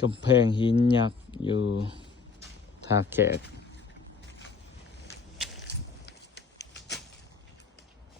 กำแพงหินยักษ์อยู่ทาแขก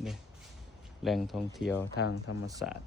นี่แหล่งท่องเที่ยวทางธรรมศาสตร์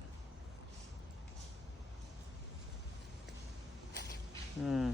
อืม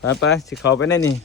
ไปไปสิเขาไปไหนนี่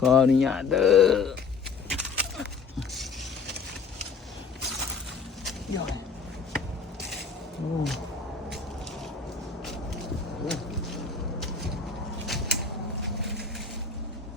ขออนุญาตเด้อ ย่อยโอ้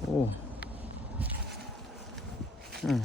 โอ้อืม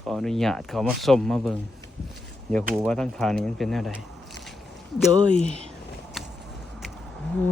ขออนุญาตเขามาสมมาเบิงอย่าหูว่าทั้งขานี้มันเป็นอะไรเย้ยโอ้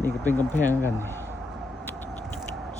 นี่ก็เป็นกำแพงกันนี่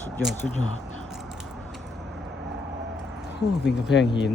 สุดยอด สุดยอดโอ้เป็นกำแพงหิน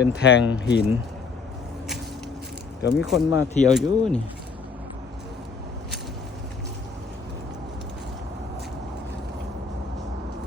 เป็นแทงหิน ก็มีคนมาเที่ยวอยู่นี่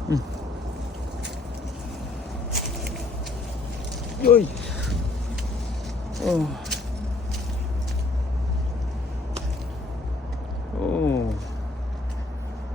อืมโอ้ยโอ้โอ้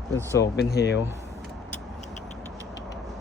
เป็นโศกเป็นเหว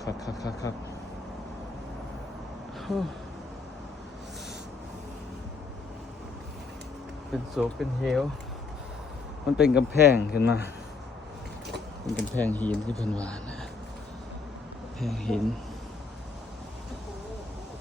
ครับครับครับครับโอ้ เป็นโศกเป็นเหว มันเป็นกำแพงขึ้นมา เป็นกำแพงหินที่เพิ่นว่านะแพงหิน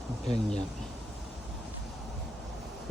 กำแพงหยัก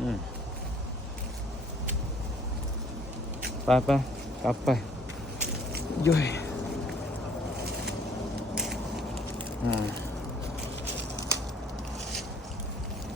อืมไปไปกลับไปย่อยอืม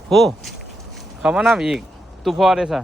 โหเขามานับอีก ตุพอได้สะ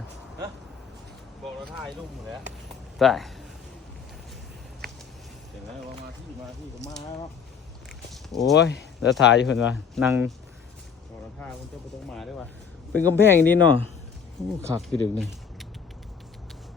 าถ่ายรูปหมดแล้วได้เห็นแล้วว่ามาที่มาที่ก็มาแล้วเนาะโอ้ยแล้วถ่ายอยู่เพิ่นว่านั่งบอกเราถ่ายมันจะไปต้องมาด้วยวะเป็นกำแพงดีเนาะโอ้ขักอยู่ดึกนี่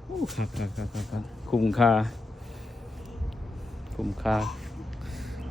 โอ้ขักขักขักขักขักคุ้มค่าคุ้มค่า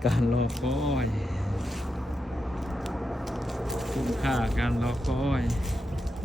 การรอคอยคุ้มค่าการรอคอย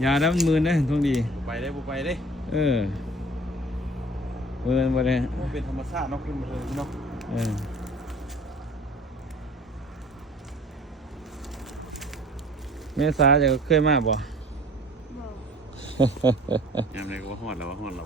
ยาดับมือนะท้องดี ไปได้บุไปได้เออ มือมาเลยมันเป็นธรรมชาติเนาะขึ้นมาเลยเนาะเออเมษาจะเคยมาบ่ยามใดก็ว่าฮอดแล้วว่าฮอดแล้ว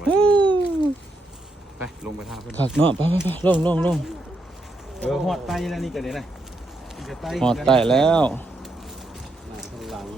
ไปลงไปท่าเพื่อนขักเนาะไปไปไปลงลงลงเออฮอดไตแล้วนี่กันเลยนะหอดไตแล้ว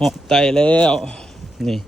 หอดไตแล้ว นี่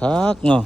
คักเนาะ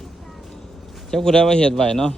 จ้าผู้ได้ว่าเห็ดไหวเนาะ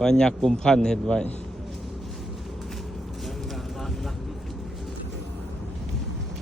ว่ายักษ์กุมพันธ์เห็ดไหว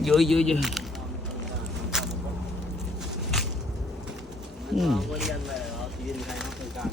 เยอะเยอะเยอะอืมเรียนเลยเอเป็นกลาง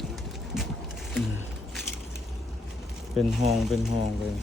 เป็นห้องเป็นห้องเลย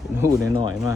เป็นหูหน่อยๆมา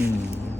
อืม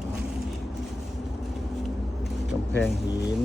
แพงหิน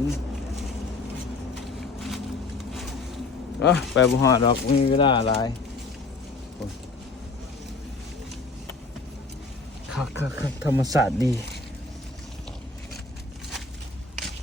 เอะไปบุหอดอกมีเวลาอะไรคักคักคักธรรมศาสตร์ดี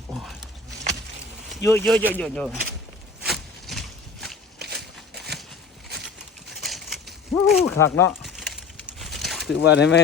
โอ้ยเยอะเยอะเยอะเยอะเยอะวู้คักเนาะถือว่าได้ไหม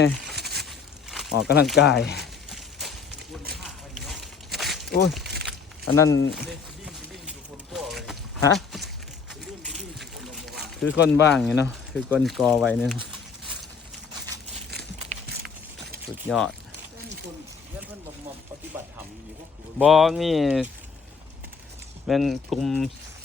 ออกกำลังกาย อ้ยอันนั้นฮะคือคนบ้างเนาะคือคนกอไว้เนี่ยสุดยอดคนยอนมาปฏิบัติธรรมอยู่พวกคือบอมีเป็นกลุ่ม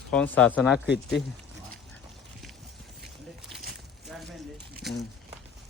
ของศาสนาคริสต์ที่ได้แม่นเลยอืม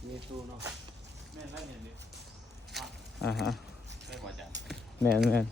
เยซูเนาะแม่นแล้วเนี่ยเลยอ่าฮะแม่นแม่น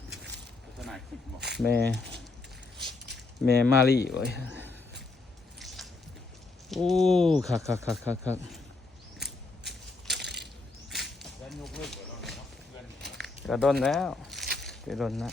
แม่แม่มารีไว้ยโอ้คักคักคักคักคักกเลิกก่อนเนาะเนาะเพื่อนกระดนแล้วกระดนนะ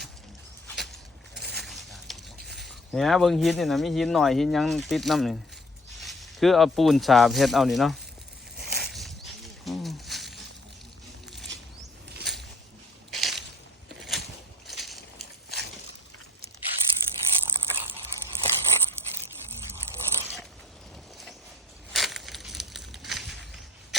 เนี่ยเบิ่งหินนี่นะมีหินหน่อยหินยังติดน้ำนี่คือเอาปูนสาบเฮ็ดเอานี่เนาะ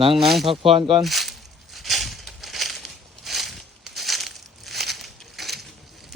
นั่งนั่งพักผ่อนก่อน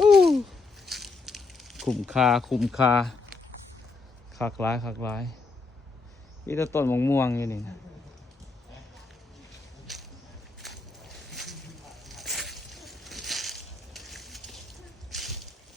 อู้คุ้มค่าคุ้มค่าคักร้ายคักร้ายนี่แต่ต้นมะม่วงอยู่นี่นะ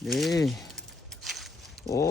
ดีโอ้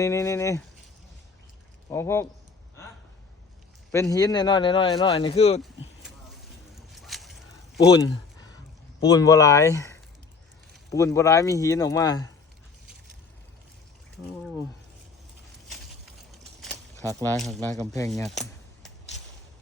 นี่นี่นี่นี่โอ้พวก เป็นหินน้อยๆน้อยๆน้อยๆนี่คือ ปูน ปูนโบราณปูนโบราณมีหินออกมาขักลายขักลายกำแพงยักษ์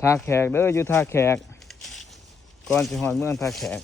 ท่าแขกเด้ออยู่ท่าแขก ก่อนสิหอนเมืองท่าแขก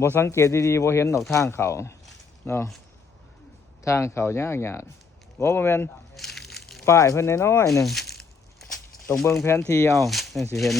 บ่สังเกตดีๆบ่เห็นดอกทางเขาเนาะทางเขายากยากบ่บ่แม่นป้ายเพิ่นน้อยๆหนึ่ง ต้องเบิ่งแผนที่เอาจังสิเห็น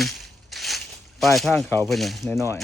ป้ายทางเขาเพิ่นนี่น้อย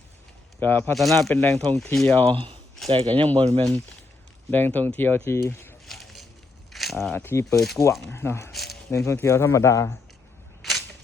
ๆก็พัฒนาเป็นแหล่งท่องเที่ยว แต่ก็ยังบนเป็นแหล่งท่องเที่ยวที่อ่าที่เปิดกว้างเนาะแหล่งท่องเที่ยวธรรมดา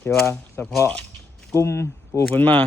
ที่ว่าเฉพาะกลุ่มปูผลมา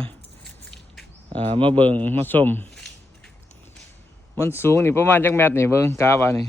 อ่ามาเบิงมาชมมันสูงนี่ประมาณจักแมตรนี่เบิงกาบานี่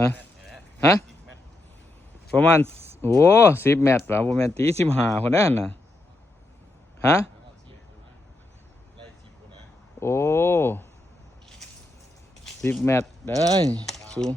ฮะฮะประมาณ โอ้สิบเมตรว่ะประมาณตีสิบห้าคนนั้นน่ะฮะโอ้สิบเมตรได้สูง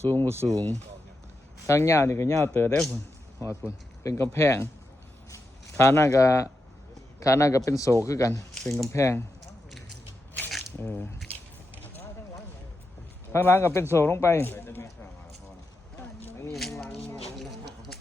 สูงบ่สูงทางยาวนี่ก็ยาวเติบได้พุ่นหอดพุ่นเป็นกำแพงขาหน้าก็ขาหน้าก็เป็นโศกคือกัน เป็นกำแพงเออ ข้างหล่างก็เป็นโศกลงไป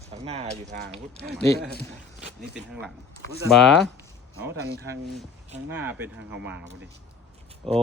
ทางหน้าอยู่ทางพุทธนี่นี่เป็นทางหลังบาเอาทางทางทางหน้าเป็นทางเข้ามาพอดีโอ้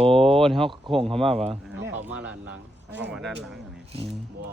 นี่เขาโค้งเข้ามาปะนะครับเขามาลานหลังเข้ามาด้านหลังอันนี้อืม บัว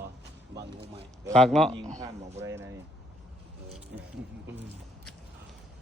บังหูใหม่คักเนาะ ยิงผ่านหมอกบ่ได้นะนี่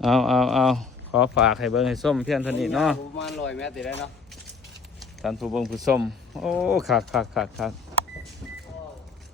เอาเอาเอาขอฝากให้เบิ้งให้ส้มเพียงเท่านี้เนาะประมาณร้อยเมตรติได้เนาะ ท่านผู้เบิ้งผู้ส้มโอ้คักคักคักคัก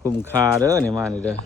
คุ้มค่าเด้อนี่มานี่เด้อ